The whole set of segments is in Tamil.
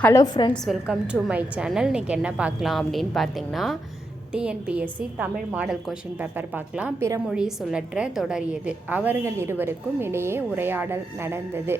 Hello friends welcome to my channel இன்றைக்கி என்ன பார்க்கலாம் அப்படின்னு பார்த்தீங்கன்னா TNPSC Tamil model question paper பார்க்கலாம். பிறமொழி சொல்லற்ற தொடரியது அவர்கள் இருவருக்கும் இடையே உரையாடல் நடந்தது.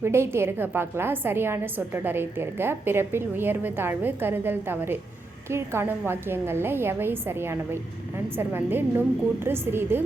விடை தேர்க பார்க்கலாம். சரியான சொற்றொடரை தேர்க. பிறப்பில் உயர்வு தாழ்வு கருதல் தவறு. கீழ்காணும் வாக்கியங்களில் எவை சரியானவை? ஆன்சர் வந்து நும் கூற்று சிறிது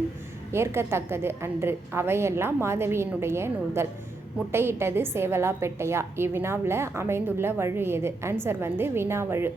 ஏற்கத்தக்கது அன்று. அவையெல்லாம் மாதவியினுடைய நூல்கள். முட்டையிட்டது சேவலா பெட்டையா இவ்வினாவில் அமைந்துள்ள வழு எது? ஆன்சர் வந்து வினாவழு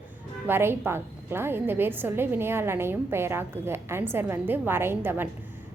வரை பார்க்கலாம். இந்த வேர் சொல்லை வினையாளனையும் பெயராக்குக. ஆன்சர் வந்து வரைந்தவன்.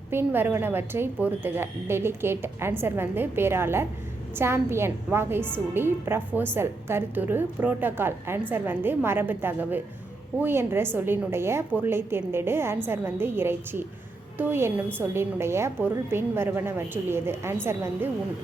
பின் வருவனவற்றை பொறுத்துக. டெலிகேட் ஆன்சர் வந்து பேராளர். சாம்பியன் வாகை சூடி. ப்ரஃபோசல் கருத்துரு. புரோட்டோகால் ஆன்சர் வந்து மரபு தகவு. ஊ என்ற சொல்லினுடைய பொருளை தேர்ந்தெடு. ஆன்சர் வந்து இறைச்சி. தூ என்னும் சொல்லினுடைய பொருள் பின் வருவனவற்றுள் எது? ஆன்சர் வந்து உன்.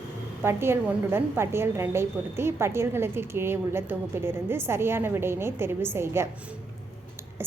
பட்டியல் ஒன்றுடன் பட்டியல் ரெண்டை பொருத்தி பட்டியல்களுக்கு கீழே உள்ள தொகுப்பிலிருந்து சரியான விடையினை தெரிவு செய்க.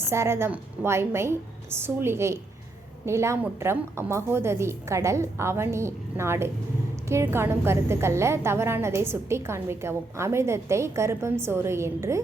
சரதம் வாய்மை சூலிகை நிலாமுற்றம் மகோததி கடல் அவனி நாடு. கீழ்காணும் கருத்துக்களில் தவறானதை சுட்டி காண்பிக்கவும். அமிர்தத்தை கருப்பம் சோறு என்று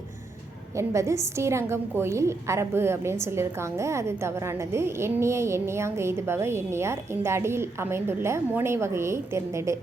என்பது ஸ்ரீரங்கம் கோயில் அரபு அப்படின்னு சொல்லியிருக்காங்க. அது தவறானது. எண்ணிய எண்ணியாங்க எய்துபவ எண்ணியார். இந்த அடியில் அமைந்துள்ள மோனை வகையை தேர்ந்தெடு.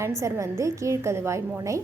ஆன்சர் வந்து கீழ்கதுவாய் மோனை.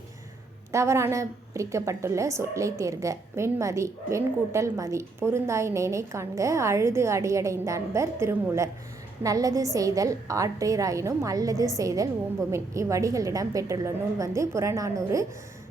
தவறான பிரிக்கப்பட்டுள்ள சொல்லை தேர்க. வெண்மதி வெண்கூட்டல் மதி. பொருந்தாய் நேனை காண்க. அழுது அடியடைந்த அன்பர் திருமூலர். நல்லது செய்தல் ஆற்றேராயினும் அல்லது செய்தல் ஓம்புமின். இவ்வடிகள் இடம்பெற்றுள்ள நூல் வந்து புறநானூறு.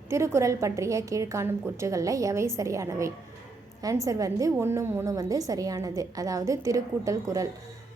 திருக்குறள் பற்றிய கீழ்காணும் கூற்றுகளில் எவை சரியானவை? ஆன்சர் வந்து ஒன்று மூணு வந்து சரியானது. அதாவது திருக்கூட்டல் குரல்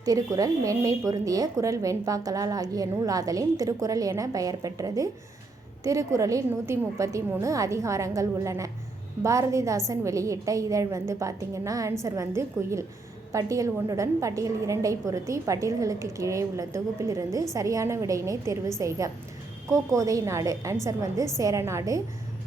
திருக்குறள் மேன்மை பொருந்திய குரல் வெண்பாக்களால் ஆகிய நூலாதலின் திருக்குறள் என பெயர் பெற்றது. திருக்குறளில் நூற்றி முப்பத்தி மூணு அதிகாரங்கள் உள்ளன. பாரதிதாசன் வெளியிட்ட இதழ் வந்து பார்த்திங்கன்னா ஆன்சர் வந்து குயில். பட்டியல் ஒன்றுடன் பட்டியல் இரண்டை பொருத்தி பட்டியல்களுக்கு கீழே உள்ள தொகுப்பிலிருந்து சரியான விடையினை தேர்வு செய்க. கோகோதை நாடு. ஆன்சர் வந்து சேரநாடு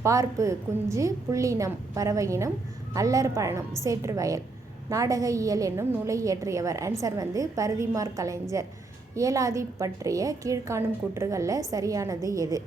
பார்ப்பு குஞ்சு புள்ளினம் பறவையினம் அல்லர் பழனம் சேற்றுவயல் நாடக இயல் என்னும் நூலை இயற்றியவர். ஆன்சர் வந்து பருதிமார் கலைஞர். இயலாதி பற்றிய கீழ்காணும் கூற்றுகளில் சரியானது எது?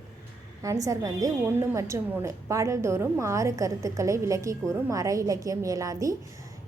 ஆன்சர் வந்து ஒன்று மற்றும் மூணு. பாடல்தோறும் ஆறு கருத்துக்களை விளக்கி கூறும் அற இலக்கியம் இயலாதி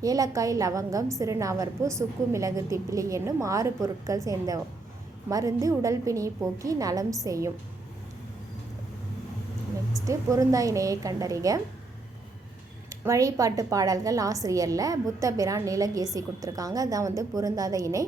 ஏலக்காய் லவங்கம் சிறுநாவற்பூ சுக்கு மிளகு திப்பிலி என்னும் ஆறு பொருட்கள் சேர்ந்த மருந்து உடல் பிணியை போக்கி நலம் செய்யும். நெக்ஸ்ட்டு பொருந்தா இணையை கண்டறிக. வழிபாட்டு பாடல்கள் ஆசிரியரில் புத்தபிரான் நீலகேசி கொடுத்துருக்காங்க. அதான் வந்து பொருந்தாத இணை.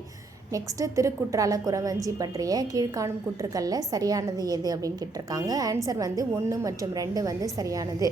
நெக்ஸ்ட்டு திருக்குற்றால குறவஞ்சி பற்றிய கீழ்காணும் குற்றுக்களில் சரியானது எது அப்படின்னு கேட்டிருக்காங்க. ஆன்சர் வந்து ஒன்று மற்றும் ரெண்டு வந்து சரியானது.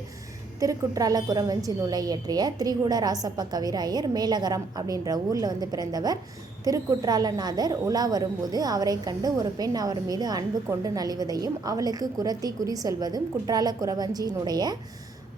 திருக்குற்றால குறவஞ்சி நூலை இயற்றிய திரிகூட ராசப்ப கவிராயர் மேலகரம் அப்படின்ற ஊரில் வந்து பிறந்தவர் திருக்குற்றாலநாதர் உலா வரும்போது அவரை கண்டு ஒரு பெண் அவர் மீது அன்பு கொண்டு நலிவதையும் அவளுக்கு குரத்தி குறி சொல்வதும் குற்றால குறவஞ்சியினுடைய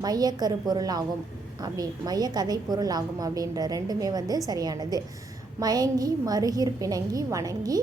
மையக்கரு கருப்பொருள் ஆகும் அப்படி மைய கதை பொருள் ஆகும் அப்படின்ற ரெண்டுமே வந்து சரியானது. மயங்கி மருகிர் பிணங்கி வணங்கி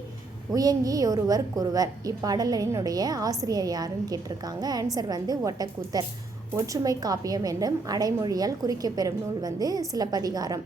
உயங்கி ஒருவர் குருவர் இப்பாடலினுடைய ஆசிரியர் யாருன்னு கேட்டிருக்காங்க. ஆன்சர் வந்து ஒட்டக்கூத்தர். ஒற்றுமை காப்பியம் என்றும் அடைமொழியால் குறிக்கப்பெறும் நூல் வந்து சிலப்பதிகாரம்.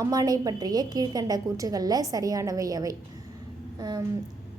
அம்மானை பற்றிய கீழ்கண்ட கூற்றுகளில் சரியானவை எவை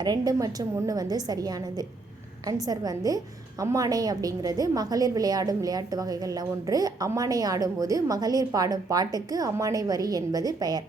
ரெண்டு மற்றும் ஒன்று வந்து சரியானது. ஆன்சர் வந்து அம்மானை அப்படிங்கிறது மகளிர் விளையாடும் விளையாட்டு வகைகளில் ஒன்று. அம்மானை ஆடும்போது மகளிர் பாடும் பாட்டுக்கு அம்மானை வரி என்பது பெயர்.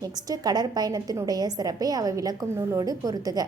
நெக்ஸ்ட்டு கடற்பயணத்தினுடைய சிறப்பை அவை விளக்கும் நூலோடு பொறுத்துக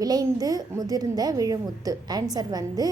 விளைந்து முதிர்ந்த விழுமுத்து. ஆன்சர் வந்து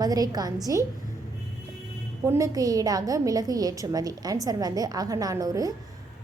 மதுரை காஞ்சி. பொண்ணுக்கு ஈடாக மிளகு ஏற்றுமதி. ஆன்சர் வந்து அகநானூறு.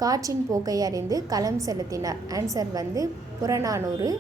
காற்றின் போக்கை அறிந்து களம் செலுத்தினார். ஆன்சர் வந்து புறநானூறு.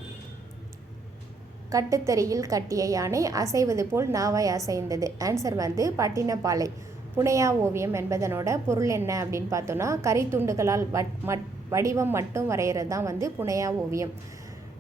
கட்டுத்தறியில் கட்டிய யானை அசைவது போல் நாவாய் அசைந்தது. ஆன்சர் வந்து பட்டினப்பாலை. புனையா ஓவியம் என்பதனோட பொருள் என்ன அப்படின்னு பார்த்தோன்னா கரித்துண்டுகளால் வட் மட் வடிவம் மட்டும் வரைகிறது தான் வந்து புனையா ஓவியம்.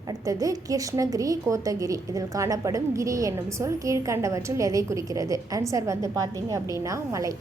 அடுத்தது கிருஷ்ணகிரி கோத்தகிரி. இதில் காணப்படும் கிரி என்னும் சொல் கீழ்கண்டவற்றில் எதை குறிக்கிறது? ஆன்சர் வந்து பார்த்தீங்க அப்படின்னா மலை.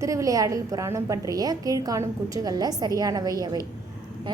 திருவிளையாடல் புராணம் பற்றிய கீழ்காணும் குற்றுகளில் சரியானவை எவை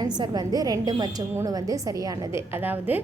ஆன்சர் வந்து ரெண்டு மற்றும் மூணு வந்து சரியானது. அதாவது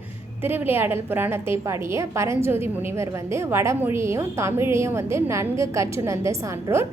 திருவிளையாடல் புராணத்தை பாடிய பரஞ்சோதி முனிவர் வந்து வடமொழியையும் தமிழையும் வந்து நன்கு கற்றுணர்ந்த சான்றோர்.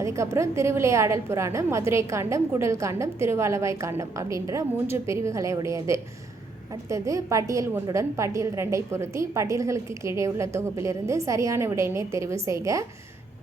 அதுக்கப்புறம் திருவிளையாடல் புராணம் மதுரை காண்டம் குடல் காண்டம் திருவாலவாய் காண்டம் அப்படின்ற மூன்று பிரிவுகளை உடையது. அடுத்தது பட்டியல் ஒன்றுடன் பட்டியல் ரெண்டை பொருத்தி பட்டியல்களுக்கு கீழே உள்ள தொகுப்பிலிருந்து சரியான விடையினை தெரிவு செய்க.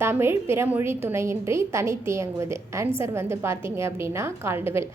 தமிழ் பிறமொழி துணையின்றி தனித்து இயங்குவது. ஆன்சர் வந்து பார்த்தீங்க அப்படின்னா கால்டுவெல்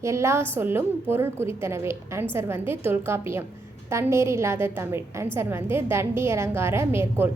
எல்லா சொல்லும் பொருள் குறித்தனவே. ஆன்சர் வந்து தொல்காப்பியம். தண்ணீர் இல்லாத தமிழ். ஆன்சர் வந்து தண்டி அலங்கார மேற்கோள்.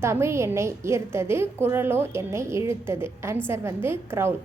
தமிழ் என்னை ஈர்த்தது குழலோ என்னை இழுத்தது. ஆன்சர் வந்து க்ரௌல்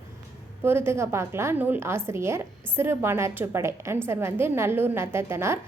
பொறுத்துக பார்க்கலாம். நூல் ஆசிரியர் சிறு பானாற்றுப்படை ஆன்சர் வந்து நல்லூர் நத்தத்தனார்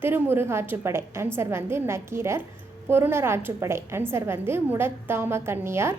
திருமுருகாற்றுப்படை. ஆன்சர் வந்து நக்கீரர் பொருணர் ஆற்றுப்படை. ஆன்சர் வந்து முடத்தாம கன்னியார்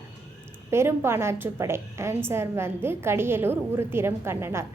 பெரும்பானாற்றுப்படை. ஆன்சர் வந்து கடியலூர் உருத்திரம் கண்ணனார்.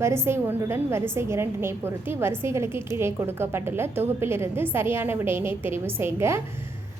வரிசை ஒன்றுடன் வரிசை இரண்டினை பொருத்தி வரிசைகளுக்கு கீழே கொடுக்கப்பட்டுள்ள தொகுப்பிலிருந்து சரியான விடையினை தெரிவு செய்க.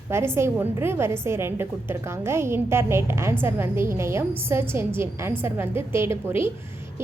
வரிசை ஒன்று வரிசை ரெண்டு கொடுத்துருக்காங்க. இன்டர்நெட் ஆன்சர் வந்து இணையம் சர்ச் என்ஜின் ஆன்சர் வந்து தேடுபொறி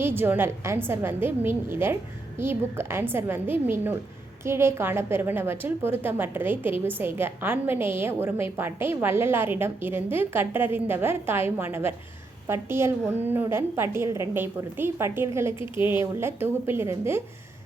இ ஜோனல் ஆன்சர் வந்து மின் இதழ் இ புக் ஆன்சர் வந்து மின்னூல். கீழே காணப்பெறுவனவற்றில் பொருத்தமற்றதை தெரிவு செய்க. ஆன்மநேய ஒருமைப்பாட்டை வள்ளலாரிடம் இருந்து கற்றறிந்தவர் தாயுமானவர். பட்டியல் ஒன்றுடன் பட்டியல் ரெண்டை பொருத்தி பட்டியல்களுக்கு கீழே உள்ள தொகுப்பிலிருந்து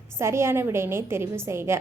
சரியான விடையினை தெரிவு செய்க.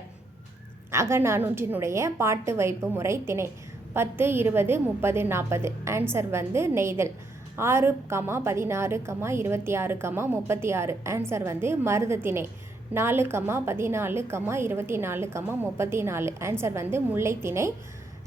அகநானூற்றினுடைய பாட்டு வைப்பு முறை திணை. பத்து இருபது முப்பது நாற்பது ஆன்சர் வந்து நெய்தல். ஆறு கமா பதினாறு கமா இருபத்தி ஆறு கமா முப்பத்தி ஆறு ஆன்சர் வந்து மருதத்திணை திணை. நாலு கமா பதினாலு கமா இருபத்தி நாலு கமா முப்பத்தி நாலு ஆன்சர் வந்து முல்லை திணை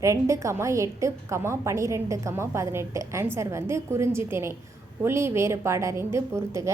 ரெண்டு கமா எட்டு கமா பனிரெண்டு கமா பதினெட்டு. ஆன்சர் வந்து குறிஞ்சி திணை ஒளி வேறுபாடு அறிந்து பொறுத்துக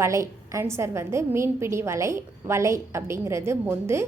வலை. ஆன்சர் வந்து மீன்பிடி வலை வலை அப்படிங்கிறது பொந்து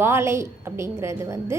வாழை அப்படிங்கிறது வந்து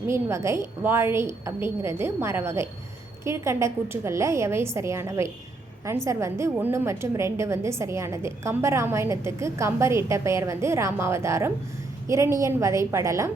மீன் வகை வாழை அப்படிங்கிறது மர வகை. கீழ்கண்ட கூற்றுகளில் எவை சரியானவை? ஆன்சர் வந்து ஒன்று மற்றும் ரெண்டு வந்து சரியானது. கம்ப ராமாயணத்துக்கு கம்பர் இட்ட பெயர் வந்து ராமாவதாரம். இரணியன் வதைப்படலம்.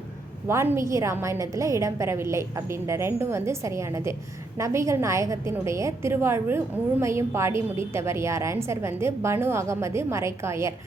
வான்மீகி ராமாயணத்தில் இடம்பெறவில்லை. அப்படின்ற ரெண்டும் வந்து சரியானது. நபிகள் நாயகத்தினுடைய திருவாழ்வு முழுமையும் பாடி முடித்தவர் யார்? ஆன்சர் வந்து பனு அகமது மரைக்காயர்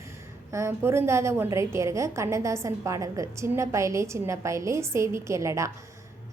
பொருந்தாத ஒன்றை தேர்க கண்ணதாசன் பாடல்கள் சின்ன பயலே சின்ன பயலே செய்தி கேளடா.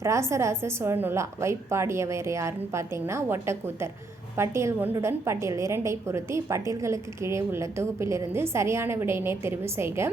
ராசராச சோழனுலா வைப்பாடியவர் யாருன்னு பார்த்தீங்கன்னா ஒட்டக்கூத்தர். பட்டியல் ஒன்றுடன் பட்டியல் இரண்டை பொருத்தி பட்டியல்களுக்கு கீழே உள்ள தொகுப்பிலிருந்து சரியான விடையினை தெரிவு செய்க.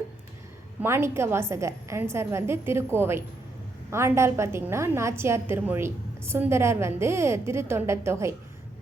மாணிக்க வாசகர் ஆன்சர் வந்து திருக்கோவை. ஆண்டாள் பார்த்திங்கன்னா நாச்சியார் திருமொழி. சுந்தரர் வந்து திருத்தொண்ட தொகை.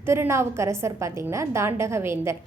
திருநாவுக்கரசர் பார்த்திங்கன்னா தாண்டகவேந்தர்.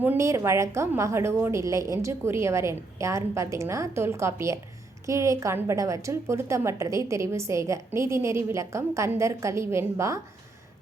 முன்னீர் வழக்கம் மகடுவோடு இல்லை என்று கூறியவர் என் யாருன்னு பார்த்தீங்கன்னா தொல்காப்பியர். கீழே காண்பனவற்றில் பொருத்தமற்றதை தெரிவு செய்க. நீதிநெறி விளக்கம் கந்தர் கலி வெண்பா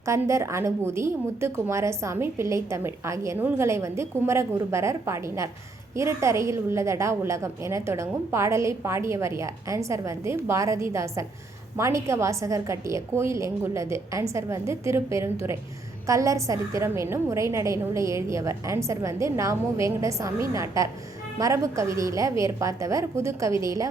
கந்தர் அனுபூதி முத்துக்குமாரசாமி பிள்ளைத்தமிழ் ஆகிய நூல்களை வந்து குமரகுருபரர் பாடினார். இருட்டறையில் உள்ளதடா உலகம் என தொடங்கும் பாடலை பாடியவர் யார்? ஆன்சர் வந்து பாரதிதாசன். மாணிக்க வாசகர் கட்டிய கோயில் எங்குள்ளது? ஆன்சர் வந்து திருப்பெருந்துறை. கல்லர் சரித்திரம் என்னும் உரைநடை நூலை எழுதியவர். ஆன்சர் வந்து நாமோ வெங்கடசாமி நாட்டார். மரபு கவிதையில் வேர் பார்த்தவர் புது கவிதையில்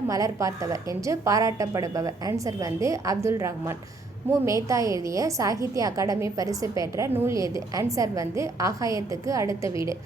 மலர் பார்த்தவர் என்று பாராட்டப்படுபவர். ஆன்சர் வந்து அப்துல் ரஹ்மான். மு. மேத்தா எழுதிய சாகித்ய அகாடமி பரிசு பெற்ற நூல் எது? ஆன்சர் வந்து ஆகாயத்துக்கு அடுத்த வீடு.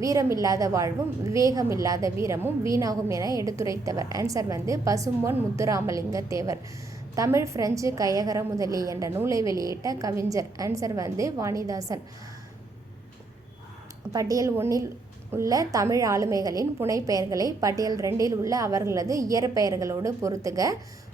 வீரமில்லாத வாழ்வும் விவேகமில்லாத வீரமும் வீணாகும் என எடுத்துரைத்தவர். ஆன்சர் வந்து பசும்பொன் முத்துராமலிங்க தேவர் தமிழ் பிரெஞ்சு கையகர முதலி என்ற நூலை வெளியிட்ட கவிஞர். ஆன்சர் வந்து வாணிதாசன். பட்டியல் ஒன்றில் உள்ள தமிழ் ஆளுமைகளின் புனைப்பெயர்களை பட்டியல் ரெண்டில் உள்ள அவர்களது இயற்பெயர்களோடு பொருத்துக.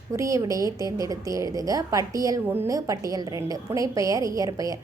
உரிய விடையை தேர்ந்தெடுத்து எழுதுக. பட்டியல் ஒன்று பட்டியல் ரெண்டு. புனைப்பெயர் இயற்பெயர்.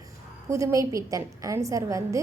புதுமை பித்தன். ஆன்சர் வந்து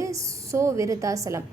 சோ விருத்தாசலம்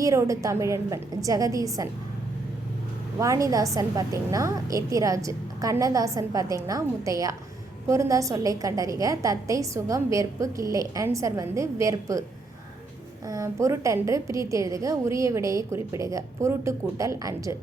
ஈரோடு தமிழன்பன் ஜெகதீசன். வாணிதாசன் பார்த்திங்கன்னா எத்திராஜ். கண்ணதாசன் பார்த்திங்கன்னா முத்தையா. பொருந்தா சொல்லை கண்டறிக தத்தை சுகம் வெறுப்பு கிள்ளை. ஆன்சர் வந்து வெறுப்பு. பொருட்டன்று பிரித்து எழுதுக உரிய விடையை குறிப்பிடுக. பொருட்டு கூட்டல் அன்று.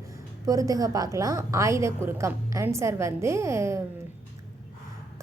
பொருத்துக பார்க்கலாம் ஆயுத குறுக்கம். ஆன்சர் வந்து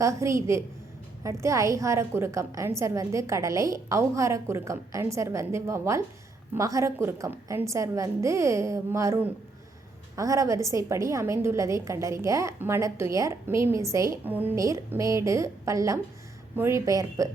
கஹ்ரீது. அடுத்து ஐஹார குறுக்கம் ஆன்சர் வந்து கடலை அவுஹார குறுக்கம் ஆன்சர் வந்து வவ்வால் மகர குறுக்கம் ஆன்சர் வந்து மருண். அகர வரிசைப்படி அமைந்துள்ளதை கண்டறிக. மனத்துயர் மீமிசை முன்னீர் மேடு பள்ளம் மொழிபெயர்ப்பு.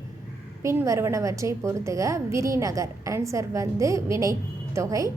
பின் வருவனவற்றை பொறுத்துக. விரிநகர். ஆன்சர் வந்து வினைத்தொகை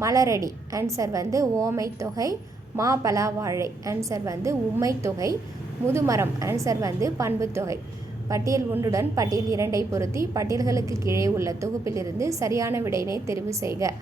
மலரடி. ஆன்சர் வந்து ஓமை தொகை மாபலா வாழை ஆன்சர் வந்து உம்மை தொகை முதுமரம். ஆன்சர் வந்து பண்புத்தொகை. பட்டியல் ஒன்றுடன் பட்டியல் இரண்டை பொருத்தி பட்டியல்களுக்கு கீழே உள்ள தொகுப்பிலிருந்து சரியான விடையினை தெரிவு செய்க.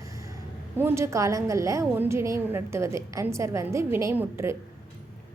மூன்று காலங்களில் ஒன்றினை உணர்த்துவது. ஆன்சர் வந்து வினைமுற்று.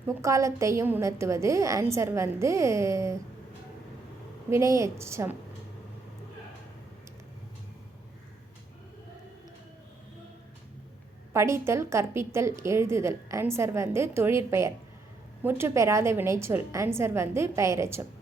முக்காலத்தையும் உணர்த்துவது. ஆன்சர் வந்து வினையச்சம். படித்தல் கற்பித்தல் எழுதுதல். ஆன்சர் வந்து தொழிற்பெயர். முற்று பெறாத வினைச்சொல். ஆன்சர் வந்து பெயரெச்சம்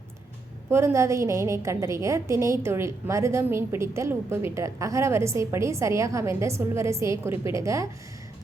பொருந்தாத இணையினை கண்டறிய திணை தொழில் மருதம் மீன் பிடித்தல் உப்பு விற்றல். அகர வரிசைப்படி சரியாக அமைந்த சொல்வரிசையை குறிப்பிடுக.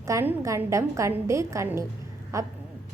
கண் கண்டம் கண்டு கண்ணி அப்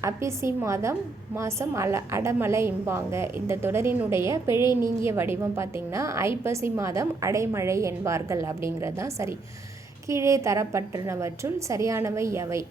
அப்பிசி மாதம் மாதம் அல அடமலை இம்பாங்க. இந்த தொடரினுடைய பிழை நீங்கிய வடிவம் பார்த்திங்கன்னா ஐப்பசி மாதம் அடைமழை என்பார்கள் அப்படிங்கிறது தான் சரி. கீழே தரப்பட்டுள்ளவற்றுள் சரியானவை எவை?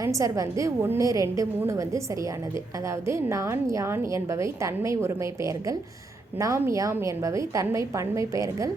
ஆன்சர் வந்து ஒன்று ரெண்டு மூணு வந்து சரியானது. அதாவது நான் யான் என்பவை தன்மை ஒருமை பெயர்கள். நாம் யாம் என்பவை தன்மை பன்மை பெயர்கள்.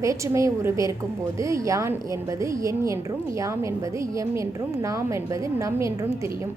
வேற்றுமை உருபெருக்கும் போது யான் என்பது என் என்றும் யாம் என்பது எம் என்றும் நாம் என்பது நம் என்றும் தெரியும்.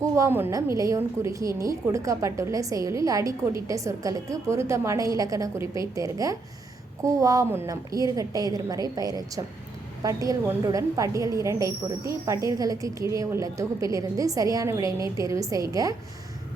கூவா முன்னம் இளையோன் குறுகினி நீ கொடுக்கப்பட்டுள்ள செயலில் அடிக்கோடிட்ட சொற்களுக்கு பொருத்தமான இலக்கண குறிப்பை தேர்க. கூவா முன்னம் ஈறுகட்ட எதிர்மறை பயிரச்சம். பட்டியல் ஒன்றுடன் பட்டியல் இரண்டை பொருத்தி பட்டியல்களுக்கு கீழே உள்ள தொகுப்பிலிருந்து சரியான விடையினை தேர்வு செய்க.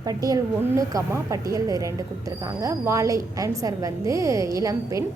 பட்டியல் ஒன்று கமா பட்டியல் இரண்டு கொடுத்துருக்காங்க. வாழை ஆன்சர் வந்து இளம்பெண்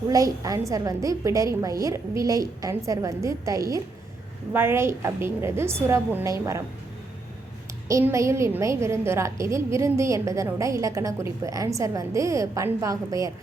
உலை ஆன்சர் வந்து பிடரி மயிர் விலை ஆன்சர் வந்து தயிர் வழை அப்படிங்கிறது சுரபுன்னை மரம். இன்மையுள் இன்மை விருந்துரால். இதில் விருந்து என்பதனோட இலக்கண குறிப்பு. ஆன்சர் வந்து பண்பாகு பெயர்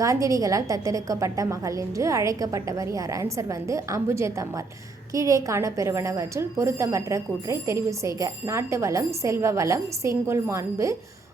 காந்தியடிகளால் தத்தெடுக்கப்பட்ட மகள் என்று அழைக்கப்பட்டவர் யார்? ஆன்சர் வந்து அம்புஜத்தம்மாள் கீழே காணப்பெறுவனவற்றில் பொருத்தமற்ற கூற்றை தெரிவு செய்க. நாட்டு வளம் செல்வ வளம் செங்கோல் மாண்பு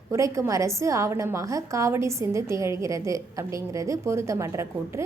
உரைக்கும் அரசு ஆவணமாக காவடி சிந்து திகழ்கிறது அப்படிங்கிறது பொருத்தமற்ற கூற்று.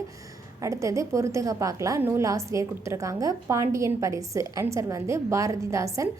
அடுத்தது பொறுத்துக பார்க்கலாம். நூல் ஆசிரியர் கொடுத்துருக்காங்க. பாண்டியன் பரிசு. ஆன்சர் வந்து பாரதிதாசன்.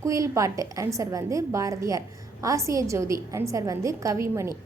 குயில் பாட்டு. ஆன்சர் வந்து பாரதியார். ஆசிய ஜோதி. ஆன்சர் வந்து கவிமணி.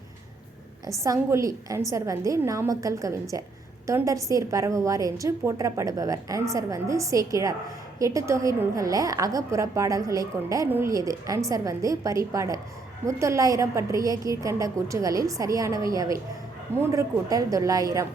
சங்குலி ஆன்சர் வந்து நாமக்கல் கவிஞர். தொண்டர் சீர் பரவுவார் என்று போற்றப்படுபவர். ஆன்சர் வந்து சேக்கிழார். எட்டு தொகை நூல்களில் அகப்புறப்பாடல்களை கொண்ட நூல் எது? ஆன்சர் வந்து பரிபாடல் முத்தொள்ளாயிரம் பற்றிய கீழ்கண்ட கூற்றுகளில் சரியானவை எவை மூன்று கூட்டல் தொள்ளாயிரம்.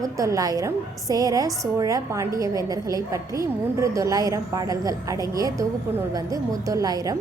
முத்தொள்ளாயிரம் சேர சோழ பாண்டிய வேந்தர்களை பற்றி மூன்று தொள்ளாயிரம் பாடல்கள் அடங்கிய தொகுப்பு நூல் வந்து முத்தொள்ளாயிரம்.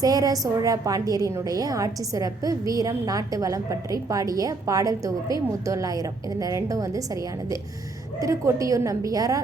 சேர சோழ பாண்டியரினுடைய ஆட்சி சிறப்பு வீரம் நாட்டு வளம் பற்றி பாடிய பாடல் தொகுப்பை முத்தொள்ளாயிரம் இதில் ரெண்டும் வந்து சரியானது. திருக்கோட்டியூர் நம்பியாரா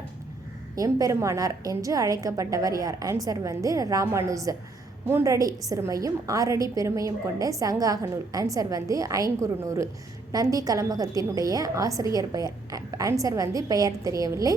எம்பெருமானார் என்று அழைக்கப்பட்டவர் யார்? ஆன்சர் வந்து ராமானுஜர். மூன்றடி சிறுமையும் ஆறடி பெருமையும் கொண்ட சங்காக நூல் ஆன்சர் வந்து ஐங்குறுநூறு. நந்தி கலமகத்தினுடைய ஆசிரியர் பெயர். ஆன்சர் வந்து பெயர் தெரியவில்லை.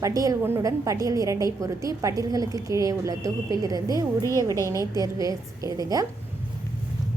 பட்டியல் ஒன்றுடன் பட்டியல் இரண்டை பொருத்தி பட்டியல்களுக்கு கீழே உள்ள தொகுப்பிலிருந்து உரிய விடையினை தேர்வு எழுதுக.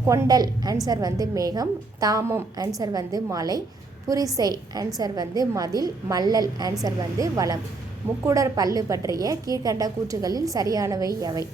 கொண்டல் ஆன்சர் வந்து மேகம். தாமம் ஆன்சர் வந்து மாலை. புரிசை ஆன்சர் வந்து மதில். மல்லல் ஆன்சர் வந்து வளம். முக்குடர் பல்லு பற்றிய கீழ்கண்ட கூற்றுகளில் சரியானவை எவை?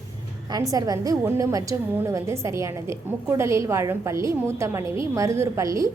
ஆன்சர் வந்து ஒன்று மற்றும் மூணு வந்து சரியானது. முக்குடலில் வாழும் பள்ளி மூத்த மனைவி மருதூர் பள்ளி.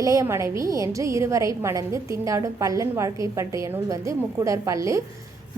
இளைய மனைவி என்று இருவரை மணந்து திண்டாடும் பல்லன் வாழ்க்கை பற்றிய நூல் வந்து முக்குடர் பல்லு.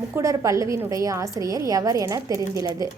முக்குடர் பல்லுவினுடைய ஆசிரியர் எவர் என தெரிந்துள்ளது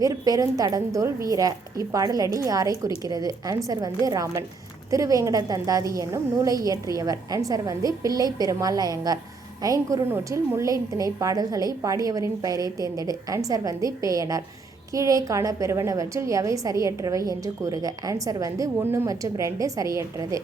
விற்பெருந்தடந்தோல் வீர. இப்பாடலடி யாரை குறிக்கிறது? ஆன்சர் வந்து ராமன். திருவேங்கட தந்தாதி என்னும் நூலை இயற்றியவர். ஆன்சர் வந்து பிள்ளை பெருமாள் அயங்கார் ஐங்குறுநூற்றில் முல்லை திணை பாடல்களை பாடியவரின் பெயரை தேர்ந்தெடு. ஆன்சர் வந்து பேயனார். கீழே காண பெறுவனவற்றில் எவை சரியற்றவை என்று கூறுக. ஆன்சர் வந்து ஒன்று மற்றும் ரெண்டு சரியற்றது.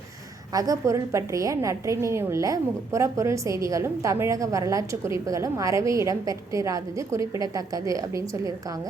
அகப்பொருள் பற்றிய நற்றினில் உள்ள மு புறப்பொருள் செய்திகளும் தமிழக வரலாற்று குறிப்புகளும் அறவே இடம் பெற்றிராதது குறிப்பிடத்தக்கது அப்படின்னு சொல்லியிருக்காங்க.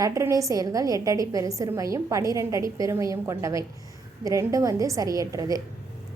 நற்றினை செயல்கள் எட்டடி பெரு சிறுமையும் பனிரெண்டடி பெருமையும் கொண்டவை. இது ரெண்டும் வந்து சரியற்றது.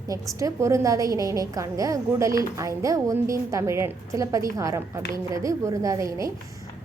நெக்ஸ்ட்டு பொருந்தாத இணையினை காண்க. கூடலில் ஆய்ந்த ஒந்தின் தமிழன் சிலப்பதிகாரம் அப்படிங்கிறது பொருந்தாத இணை.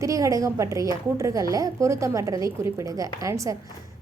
திரிகடகம் பற்றிய கூற்றுகளில் பொருத்தமற்றதை குறிப்பிடுக. ஆன்சர்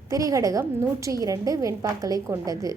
திரிகடகம் நூற்றி இரண்டு வெண்பாக்களை கொண்டது.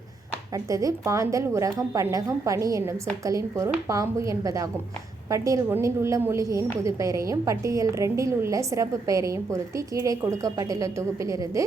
அடுத்தது பாந்தல் உரகம் பன்னகம் பனி என்னும் சொற்களின் பொருள் பாம்பு என்பதாகும். பட்டியல் ஒன்றில் உள்ள மூலிகையின் பொது பெயரையும் பட்டியல் ரெண்டில் உள்ள சிறப்பு பெயரையும் பொருத்தி கீழே கொடுக்கப்பட்டுள்ள தொகுப்பிலிருந்து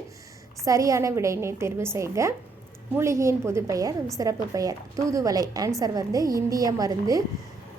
சரியான விடையினை தேர்வு செய்க. மூலிகையின் பொது பெயர் சிறப்பு பெயர். தூதுவலை ஆன்சர் வந்து இந்திய மருந்து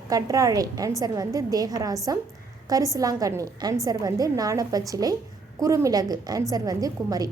கற்றாழை. ஆன்சர் வந்து தேகராசம். கரிசலாங்கண்ணி. ஆன்சர் வந்து நாணப்பச்சிலை குறுமிளகு. ஆன்சர் வந்து குமரி.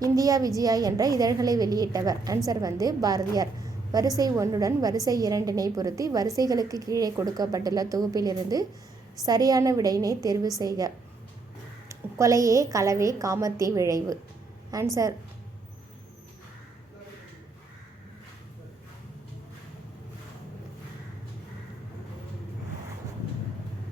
இந்தியா விஜயா என்ற இதழ்களை வெளியிட்டவர். ஆன்சர் வந்து பாரதியார். வரிசை ஒன்றுடன் வரிசை இரண்டினை பொருத்தி வரிசைகளுக்கு கீழே கொடுக்கப்பட்டுள்ள தொகுப்பிலிருந்து சரியான விடையினை தேர்வு செய்க. கொலையே களவே காமத்தே விழைவு. ஆன்சர்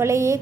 கொலையே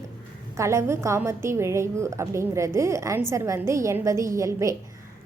களவு காமத்தி விழைவு அப்படிங்கிறது ஆன்சர் வந்து என்பது இயல்பே.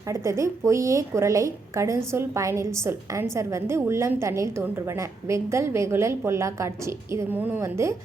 அடுத்தது பொய்யே குரலை கடுஞ்சொல் பயனில் சொல். ஆன்சர் வந்து உள்ளம் தண்ணில் தோன்றுவன. வெக்கல் வெகுழல் பொல்லா காட்சி. இது மூணும் வந்து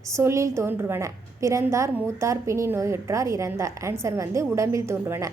சொல்லில் தோன்றுவன. பிறந்தார் மூத்தார் பிணி நோயுற்றார் இறந்தார். ஆன்சர் வந்து உடம்பில் தோன்றுவன.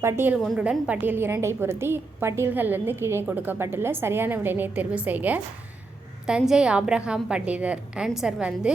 பட்டியல் ஒன்றுடன் பட்டியல் இரண்டை பொருத்தி பட்டியல்களிலிருந்து கீழே கொடுக்கப்பட்டுள்ள சரியான விடையினை தேர்வு செய்க. தஞ்சை ஆப்ரஹாம் பண்டிதர். ஆன்சர் வந்து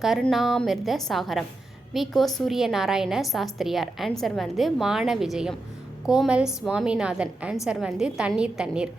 கருணாமிர்த சாகரம். விகோ சூரிய நாராயண சாஸ்திரியார். ஆன்சர் வந்து மான விஜயம். கோமல் சுவாமிநாதன். ஆன்சர் வந்து தண்ணீர் தண்ணீர்.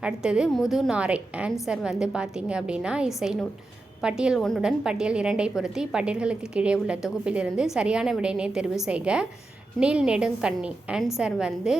அடுத்தது முதுநாரை. ஆன்சர் வந்து பார்த்திங்க அப்படின்னா இசைநூல் பட்டியல் ஒன்றுடன் பட்டியல் இரண்டை பொருத்தி பட்டியல்களுக்கு கீழே உள்ள தொகுப்பிலிருந்து சரியான விடையினை தெரிவு செய்க. நீல் நெடுங்கண்ணி. ஆன்சர் வந்து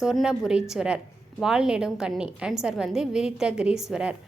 சொர்ணபுரீச்சுரர் வால் நெடுங்கண்ணி ஆன்சர் வந்து விரித்த கிரீஸ்வரர்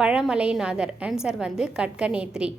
பழமலைநாதர். ஆன்சர் வந்து கட்கநேத்ரி.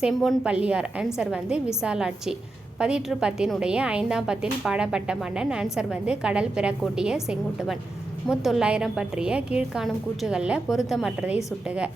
செம்பொன் பள்ளியார். ஆன்சர் வந்து விசாலாட்சி. பதிற்று பத்தினுடைய ஐந்தாம் பத்தில் பாடப்பட்ட மன்னன். ஆன்சர் வந்து கடல் பிறக்கூட்டிய செங்குட்டுவன். முத்தொள்ளாயிரம் பற்றிய கீழ்காணும் கூற்றுகளில் பொருத்தமற்றதை சுட்டுக.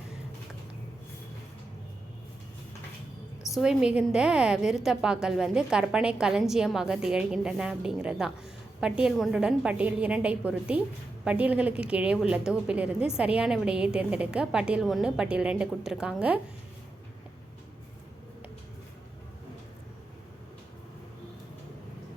சுவை மிகுந்த விருத்தப்பாக்கள் வந்து கற்பனை களஞ்சியமாக திகழ்கின்றன அப்படிங்கிறது தான் பட்டியல் ஒன்றுடன் பட்டியல் இரண்டை பொருத்தி பட்டியல்களுக்கு கீழே உள்ள தொகுப்பிலிருந்து சரியான விடையை தேர்ந்தெடுக்க பட்டியல் ஒன்று பட்டியல் ரெண்டு கொடுத்துருக்காங்க.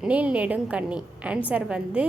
நீல் நெடுங்கண்ணி ஆன்சர் வந்து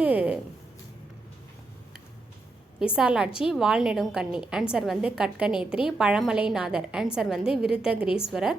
விசாலாட்சி வால் நெடுங்கண்ணி ஆன்சர் வந்து கட்கநேத்ரி பழமலைநாதர். ஆன்சர் வந்து விருத்தகிரீஸ்வரர்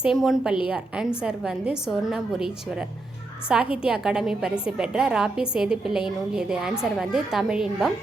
செம்போன் பள்ளியார் ஆன்சர் வந்து சொர்ணபுரீஸ்வரர். சாகித்ய அகாடமி பரிசு பெற்ற ராபி சேதுப்பிள்ளையின் நூல் எது? ஆன்சர் வந்து தமிழின்பம்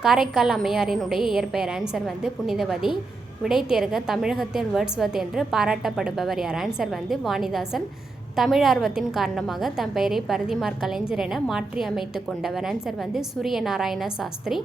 காரைக்கால் அம்மையாரினுடைய இயற்பெயர். ஆன்சர் வந்து புனிதவதி. விடை தேர்க தமிழகத்தின் வேர்ட்ஸ்வர்த் என்று பாராட்டப்படுபவர் யார்? ஆன்சர் வந்து வாணிதாசன். தமிழார்வத்தின் காரணமாக தம் பெயரை பரதிமார் கலைஞர் என மாற்றி அமைத்து கொண்டவர். ஆன்சர் வந்து சூரிய நாராயண சாஸ்திரி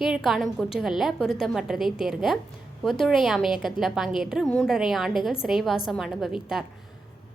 கீழ்காணும் கூற்றுகளில் பொருத்தமற்றதை தேர்க. ஒத்துழையாமை இயக்கத்தில் பங்கேற்று மூன்றரை ஆண்டுகள் சிறைவாசம் அனுபவித்தார்.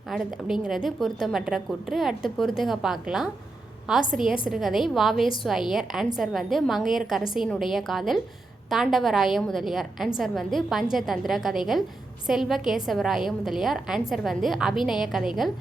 அடுத்து அப்படிங்கிறது பொருத்தமற்ற கூற்று. அடுத்து பொருத்துக பார்க்கலாம். ஆசிரியர் சிறுகதை வாவேசு ஐயர். ஆன்சர் வந்து மங்கையர் கரசியினுடைய காதல் தாண்டவராய முதலியார். ஆன்சர் வந்து பஞ்சதந்திர கதைகள் செல்வ கேசவராய முதலியார். ஆன்சர் வந்து அபிநய கதைகள்.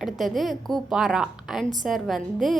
அடுத்தது கூப்பாரா. ஆன்சர் வந்து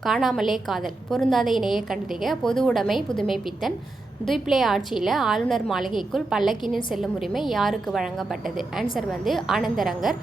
காணாமலே காதல் பொருந்தாத இணையை கண்டறிக பொது உடைமை புதுமை பித்தன். துய்ப்ளே ஆட்சியில் ஆளுநர் மாளிகைக்குள் பல்லக்கினில் செல்லும் உரிமை யாருக்கு வழங்கப்பட்டது? ஆன்சர் வந்து ஆனந்தரங்கர்.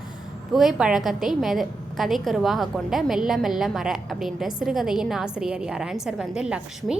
புகைப்பழக்கத்தை மெத கதைக்கருவாக கொண்ட மெல்ல மெல்ல மர அப்படின்ற சிறுகதையின் ஆசிரியர் யார்? ஆன்சர் வந்து லக்ஷ்மி.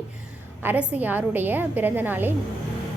அரசு யாருடைய பிறந்த நாளை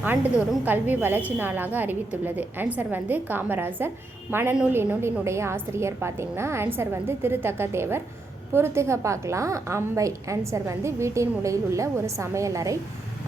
ஆண்டுதோறும் கல்வி வளர்ச்சி நாளாக அறிவித்துள்ளது? ஆன்சர் வந்து காமராசர். மனநூல் இந்நூலினுடைய ஆசிரியர் பார்த்திங்கன்னா ஆன்சர் வந்து திருத்தக்க தேவர் பொறுத்துக பார்க்கலாம். அம்பை. ஆன்சர் வந்து வீட்டின் முளையில் உள்ள ஒரு சமையலறை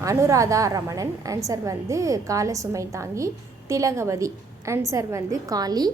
அனுராதா ரமணன். ஆன்சர் வந்து கால சுமை தாங்கி திலகவதி. ஆன்சர் வந்து காளி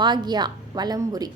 பாக்யா வலம்புரி.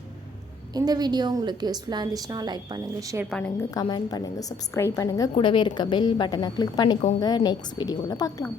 இந்த வீடியோ உங்களுக்கு யூஸ்ஃபுல்லாக இருந்துச்சுன்னா லைக் பண்ணுங்கள் ஷேர் பண்ணுங்கள் கமெண்ட் பண்ணுங்கள் சப்ஸ்கிரைப் பண்ணுங்கள் கூடவே இருக்க பெல் பட்டனை கிளிக் பண்ணிக்கோங்க. நெக்ஸ்ட் வீடியோவில் பார்க்கலாம்.